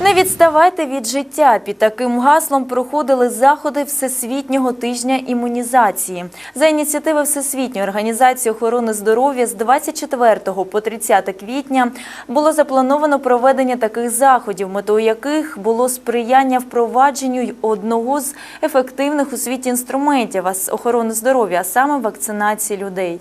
Не відставайте від життя. Під таким гаслом проходили заходи Всесвітнього тижня імунізації. За ініціативи Всесвітньої організації охорони здоров'я з 24 по 30 квітня було заплановано проведення таких заходів, метою яких було сприяння впровадженню одного з ефективних у світі інструментів охорони здоров'я, а саме вакцинації людей.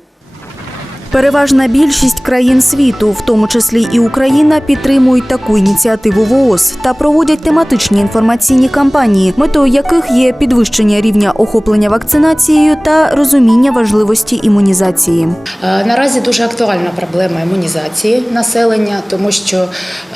Переважна більшість країн світу, в тому числі і Україна, підтримують таку ініціативу ВООЗ та проводять тематичні інформаційні кампанії, метою яких є підвищення рівня охоплення вакцинацією та розуміння важливості імунізації. Е, Наразі дуже актуальна проблема імунізації населення, тому що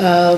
е,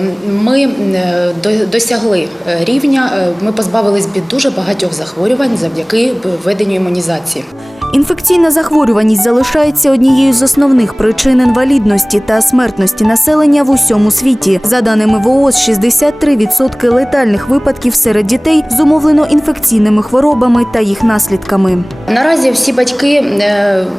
ми е, до- досягли рівня, ми позбавились від дуже багатьох захворювань завдяки введенню імунізації. Інфекційна захворюваність залишається однією з основних причин інвалідності та смертності населення в усьому світі. За даними ВООЗ, 63% летальних випадків серед дітей зумовлено інфекційними хворобами та їх наслідками. Наразі всі батьки е,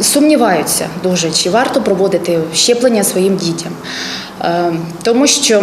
сумніваються дуже, чи варто проводити щеплення своїм дітям, Е, тому що.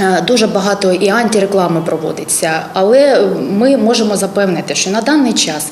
Е, Дуже багато і антиреклами проводиться, але ми можемо запевнити, що на даний час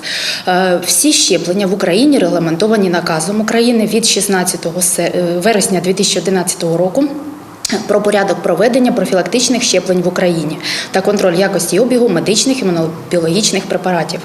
е, всі щеплення в Україні регламентовані наказом України від 16 се- е, вересня 2011 року. Про порядок проведення профілактичних щеплень в Україні та контроль якості обігу медичних імунобіологічних препаратів.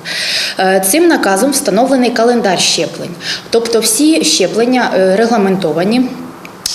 Цим наказом встановлений календар щеплень, тобто всі щеплення регламентовані.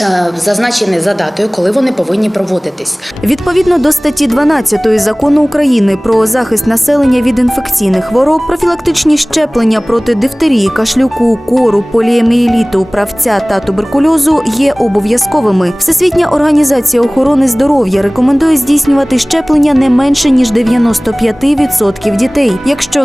Е, Зазначені за датою, коли вони повинні проводитись. Відповідно до статті 12 закону України про захист населення від інфекційних хвороб, профілактичні щеплення проти дифтерії, кашлюку, кору, поліеміеліту, правця та туберкульозу є обов'язковими. Всесвітня організація охорони здоров'я рекомендує здійснювати щеплення не менше ніж 95% дітей. Якщо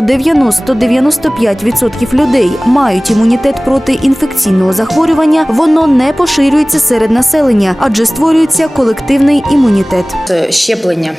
90-95% людей мають імунітет проти інфекційного захворювання, воно не поширюється серед населення, адже створюється колективний імунітет. Щеплення.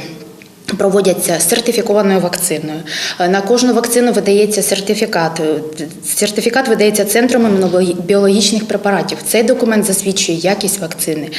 Проводяться сертифікованою вакциною. Е, На кожну вакцину видається сертифікат. Е, Сертифікат видається центром імунобіологічних препаратів. Цей документ засвідчує якість вакцини.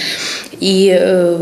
І е,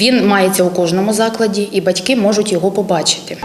він мається у кожному закладі, і батьки можуть його побачити.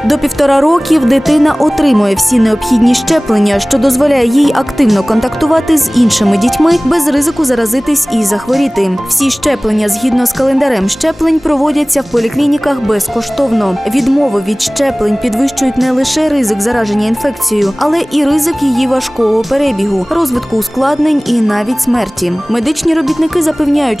До півтора років дитина отримує всі необхідні щеплення, що дозволяє їй активно контактувати з іншими дітьми без ризику заразитись і захворіти. Всі щеплення згідно з календарем щеплень проводяться в поліклініках безкоштовно. Відмови від щеплень підвищують не лише ризик зараження інфекцією, але і ризик її важкого перебігу, розвитку ускладнень і навіть смерті. Медичні робітники запевняють,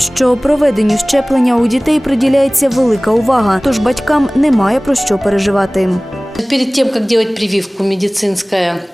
що проведенню щеплення у дітей приділяється велика увага, тож батькам немає про що переживати. Перед тем, как делать прививку медицинская, меди-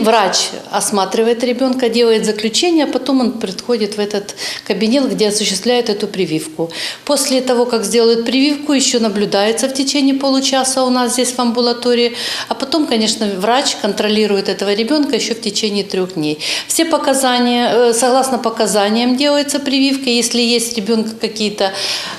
врач осматривает ребенка, делает заключение, а потом он приходит в этот кабинет, где осуществляет эту прививку. После того, как сделают прививку, еще наблюдается в течение получаса у нас здесь в амбулатории, а потом, конечно, врач контролирует этого ребенка еще в течение трех дней. Все показания, э, согласно показаниям делается прививка. Если есть ребенка какие-то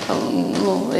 э, ну,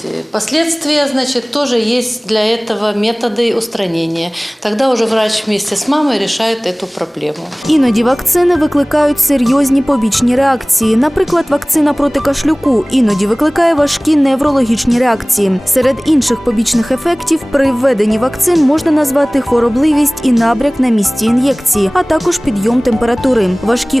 последствия, значит, тоже есть для этого методы устранения. Тогда уже врач вместе с мамой решает эту проблему. Іноді вакцини викликають серйозні побічні реакції. Наприклад, вакцина проти кашлюку іноді викликає важкі неврологічні реакції. Серед інших побічних ефектів при введенні вакцин можна назвати хворобливість і набряк на місці ін'єкції, а також підйом температури. Важкі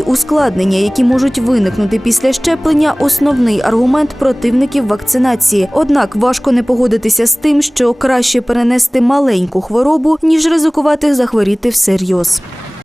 ускладнення, які можуть виникнути після щеплення, основний аргумент противників вакцинації. Однак важко не погодитися з тим, що краще перенести маленьку хворобу ніж ризикувати захворіти всерйоз. euros.